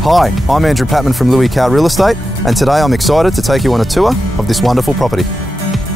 Hi, I'm Andrew Patman from Louis Carr Real Estate, and today I'm excited to take you on a tour of this wonderful property.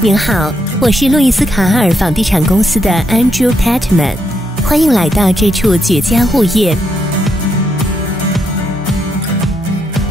您好，我是路易斯卡尔房地产公司的 Andrew Patman，欢迎来到这处绝佳物业。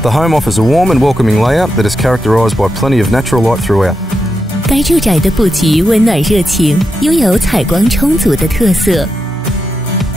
The home offers a warm and welcoming layout that is characterised by plenty of natural light throughout. 该住宅的布局温暖热情，拥有采光充足的特色。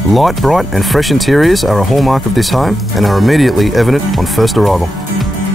Light, bright, and fresh interiors are a hallmark of this home and are immediately evident on first arrival.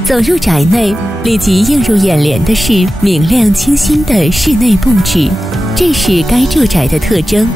走入宅内，立即映入眼帘的是明亮清新的室内布置，这是该住宅的特征。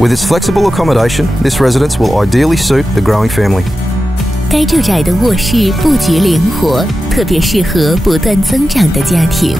With its flexible accommodation, this residence will ideally suit the growing family. 该住宅的卧室布局灵活，特别适合不断增长的家庭。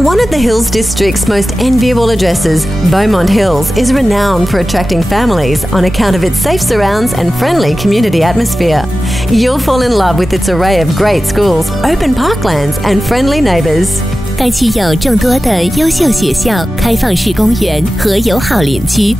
One of the Hills District's most enviable addresses, Beaumont Hills, is renowned for attracting families on account of its safe surrounds and friendly community atmosphere. You'll fall in love with its array of great schools, open parklands, and friendly neighbours. 该区有众多的优秀学校、开放式公园和友好邻居，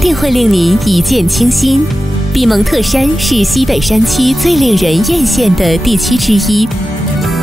定会令您一见倾心。比蒙特山是西北山区最令人艳羡的地区之一，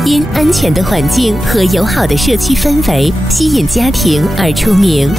因安全的环境和友好的社区氛围吸引家庭而出名。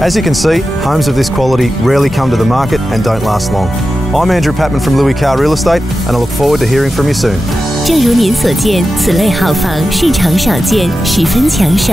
As you can see, homes of this quality rarely come to the market and don't last long. I'm Andrew Patman from Louis Carr Real Estate, and I look forward to hearing from you soon. 正如您所见，此类好房市场少见，十分抢手。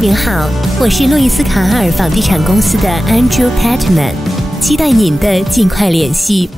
您好，我是路易斯卡尔房地产公司的 Andrew Patman，期待您的尽快联系。